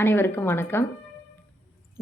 அனைவருக்கும் வணக்கம்.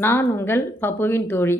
நான் உங்கள் பப்புவின் தோழி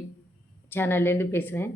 சேனல்லேருந்து பேசுகிறேன்.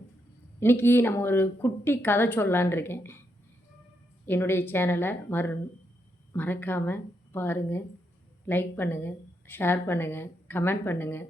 இன்றைக்கி நம்ம ஒரு குட்டி கதை சொல்லலான்னு இருக்கேன். என்னுடைய சேனலை மறு மறக்காமல் பாருங்கள் லைக் பண்ணுங்கள் ஷேர் பண்ணுங்கள் கமெண்ட் பண்ணுங்கள்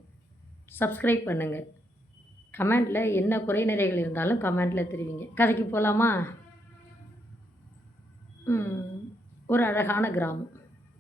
சப்ஸ்கிரைப் பண்ணுங்கள் கமெண்டில் என்ன குறை நிறைகள் இருந்தாலும் கமெண்டில் தெரிவிங்க. கதைக்கு போகலாமா? ஒரு அழகான கிராமம்.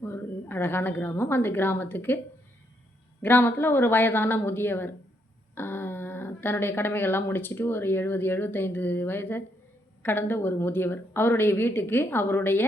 ஒரு அழகான கிராமம். அந்த கிராமத்துக்கு கிராமத்தில் ஒரு வயதான முதியவர் தன்னுடைய கடமைகள்லாம் முடிச்சிட்டு ஒரு எழுபது எழுபத்தைந்து வயதை கடந்த ஒரு முதியவர். அவருடைய வீட்டுக்கு அவருடைய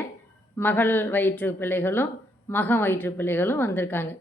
மகள் வயிற்று பிள்ளைகளும் மகன் வயிற்று பிள்ளைகளும் வந்திருக்காங்க.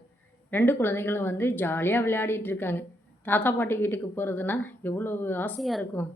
ரெண்டு குழந்தைகளும் வந்து ஜாலியாக விளையாடிட்டு இருக்காங்க. தாத்தா பாட்டி வீட்டுக்கு போகிறதுனா எவ்வளோ ஆசையாக இருக்கும்.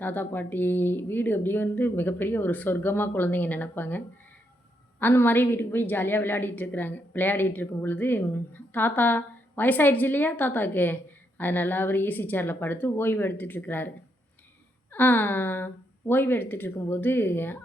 தாத்தா பாட்டி வீடு அப்படியே வந்து மிகப்பெரிய ஒரு சொர்க்கமாக குழந்தைங்க நினைப்பாங்க. அந்த மாதிரி வீட்டுக்கு போய் ஜாலியாக விளையாடிட்டு இருக்கிறாங்க. விளையாடிட்டு இருக்கும் பொழுது தாத்தா வயசாயிடுச்சு இல்லையா தாத்தாவுக்கு அதனால் அவர் ஈசி சேரில் படுத்து ஓய்வு எடுத்துகிட்ருக்கிறாரு ஓய்வு எடுத்துகிட்டு இருக்கும்போது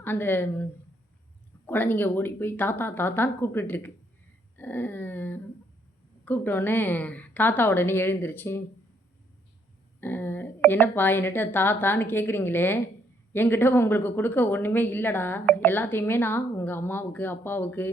அந்த குழந்தைங்க ஓடி போய் தாத்தா தாத்தான்னு கூப்பிட்டுட்ருக்கு கூப்பிட்டோடனே தாத்தா உடனே எழுந்துருச்சு. என்னப்பா என்னட்ட தாத்தான்னு கேட்குறீங்களே என்கிட்ட உங்களுக்கு கொடுக்க ஒன்றுமே இல்லைடா. எல்லாத்தையுமே நான் உங்கள் அம்மாவுக்கு அப்பாவுக்கு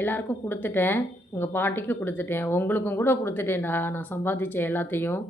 எல்லாருக்கும் கொடுத்துட்டேன். உங்கள் பாட்டிக்கு கொடுத்துட்டேன். உங்களுக்கும் கூட கொடுத்துட்டேன்டா. நான் சம்பாதிச்ச எல்லாத்தையும்.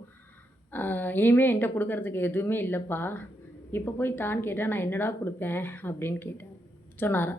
இனிமேல் இனிமே என்கிட்ட கொடுக்கறதுக்கு எதுவுமே இல்லைப்பா. இப்போ போய் தான் கேட்டால் நான் என்னடா கொடுப்பேன் அப்படின்னு கேட்டேன் சொன்னாரா.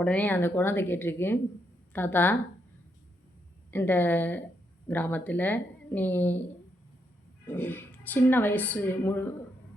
உடனே அந்த குழந்தை கேட்டிருக்கு. தாத்தா இந்த கிராமத்தில் நீ சின்ன வயசு முழு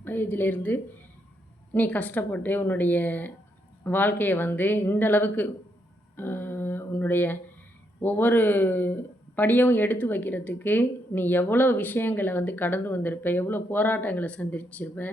வயதிலிருந்து நீ கஷ்டப்பட்டு உன்னுடைய வாழ்க்கையை வந்து இந்த அளவுக்கு உன்னுடைய ஒவ்வொரு படியும் எடுத்து வைக்கிறதுக்கு நீ எவ்வளோ விஷயங்களை வந்து கடந்து வந்திருப்ப எவ்வளோ போராட்டங்களை சந்திச்சிருப்ப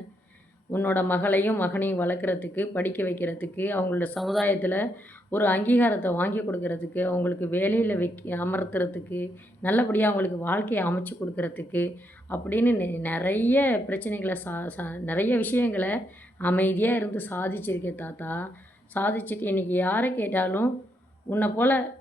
உன்னோட மகளையும் மகனையும் வளர்க்குறதுக்கு படிக்க வைக்கிறதுக்கு அவங்களோட சமுதாயத்தில் ஒரு அங்கீகாரத்தை வாங்கி கொடுக்கறதுக்கு அவங்களுக்கு வேலையில் வைக்க அமர்த்துறதுக்கு நல்லபடியாக அவங்களுக்கு வாழ்க்கையை அமைச்சு கொடுக்கறதுக்கு அப்படின்னு நிறைய பிரச்சனைகளை சா சா நிறைய விஷயங்களை அமைதியாக இருந்து சாதிச்சிருக்கேன் தாத்தா. சாதிச்சுட்டு இன்றைக்கி யாரை கேட்டாலும் உன்னை போல்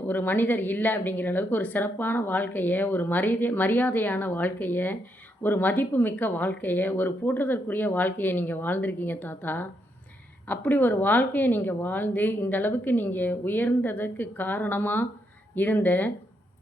ஒரு மனிதர் இல்லை அப்படிங்கிற அளவுக்கு ஒரு சிறப்பான வாழ்க்கையை ஒரு மரியாதை மரியாதையான வாழ்க்கையை ஒரு மதிப்புமிக்க வாழ்க்கையை ஒரு போற்றுதற்குரிய வாழ்க்கையை நீங்கள் வாழ்ந்திருக்கீங்க தாத்தா. அப்படி ஒரு வாழ்க்கையை நீங்கள் வாழ்ந்து இந்த அளவுக்கு நீங்கள் உயர்ந்ததற்கு காரணமாக இருந்த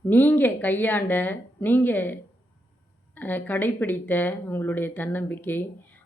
நீங்கள் கையாண்ட நீங்கள் கடைப்பிடித்த உங்களுடைய தன்னம்பிக்கை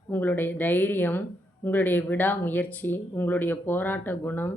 உங்களுடைய தைரியம் உங்களுடைய விடாமுயற்சி உங்களுடைய போராட்ட குணம்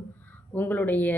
உங்களுடைய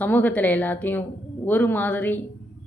சமூகத்தில் எல்லாத்தையும் ஒரு மாதிரி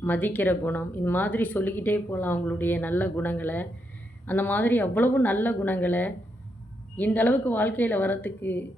மதிக்கிற குணம் இந்த மாதிரி சொல்லிக்கிட்டே போகலாம் அவங்களுடைய நல்ல குணங்களை. அந்த மாதிரி அவ்வளவு நல்ல குணங்களை இந்த அளவுக்கு வாழ்க்கையில் வரத்துக்கு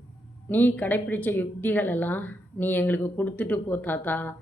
நீ கடைப்பிடிச்ச யுக்திகளெல்லாம் நீ எங்களுக்கு கொடுத்துட்டு போ தாத்தா.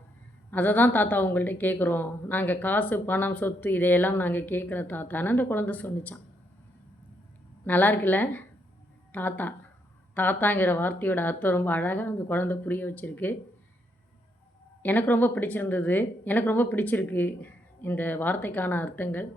அதை தான் தாத்தா உங்கள்கிட்ட கேட்குறோம் நாங்கள் காசு பணம் சொத்து இதையெல்லாம் நாங்கள் கேட்குற தாத்தான்னு அந்த குழந்த சொன்னிச்சான். நல்லா இருக்குல்ல? தாத்தா. தாத்தாங்கிற வார்த்தையோட அர்த்தம் ரொம்ப அழகாக அந்த குழந்தை புரிய வச்சுருக்கு. எனக்கு ரொம்ப பிடிச்சிருந்தது. எனக்கு ரொம்ப பிடிச்சிருக்கு இந்த வார்த்தைக்கான அர்த்தங்கள்.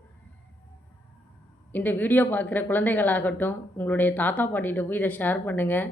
இந்த வீடியோ பார்க்குற குழந்தைகளாகட்டும் உங்களுடைய தாத்தா பாட்டிகிட்ட போய் இதை ஷேர் பண்ணுங்கள்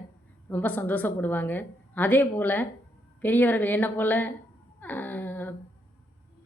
ரொம்ப சந்தோஷப்படுவாங்க. அதே போல் பெரியவர்கள் என்ன போல்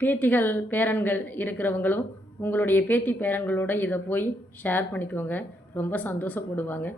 பேத்திகள் பேரன்கள் இருக்கிறவங்களும் உங்களுடைய பேத்தி பேரன்களோட இதை போய் ஷேர் பண்ணிக்கோங்க. ரொம்ப சந்தோஷப்படுவாங்க.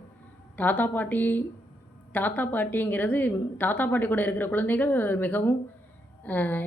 தாத்தா பாட்டி தாத்தா பாட்டிங்கிறது தாத்தா பாட்டி கூட இருக்கிற குழந்தைகள் மிகவும்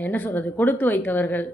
என்ன சொல்கிறது கொடுத்து வைத்தவர்கள்.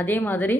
அதே மாதிரி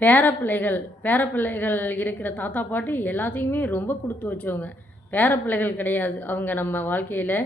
பேரப்பிள்ளைகள் பேரப்பிள்ளைகள் இருக்கிற தாத்தா பாட்டி எல்லாத்தையுமே ரொம்ப கொடுத்து வச்சவங்க. பேரப்பிள்ளைகள் கிடையாது. அவங்க நம்ம வாழ்க்கையில்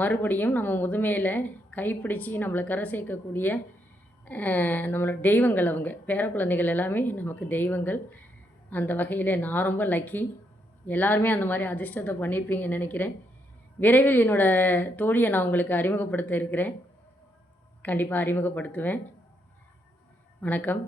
மறுபடியும் நம்ம முதுமையில் கைப்பிடிச்சு நம்மளை கரை சேர்க்கக்கூடிய நம்மளோட தெய்வங்கள் அவங்க. பேரக்குழந்தைகள் எல்லாமே நமக்கு தெய்வங்கள். அந்த வகையில் நான் ரொம்ப லக்கி எல்லாருமே அந்த மாதிரி அதிர்ஷ்டத்தை பண்ணியிருப்பீங்கன்னு நினைக்கிறேன். விரைவில் என்னோடய தோழியை நான் உங்களுக்கு அறிமுகப்படுத்த இருக்கிறேன். கண்டிப்பாக அறிமுகப்படுத்துவேன். வணக்கம்.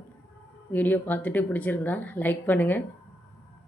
வீடியோ பார்த்துட்டு பிடிச்சிருந்தா லைக் பண்ணுங்கள்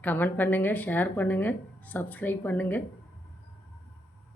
கமெண்ட் பண்ணுங்கள் ஷேர் பண்ணுங்கள் சப்ஸ்கிரைப் பண்ணுங்கள்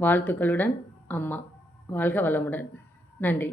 வாழ்த்துக்களுடன் அம்மா. வாழ்க வளமுடன். நன்றி.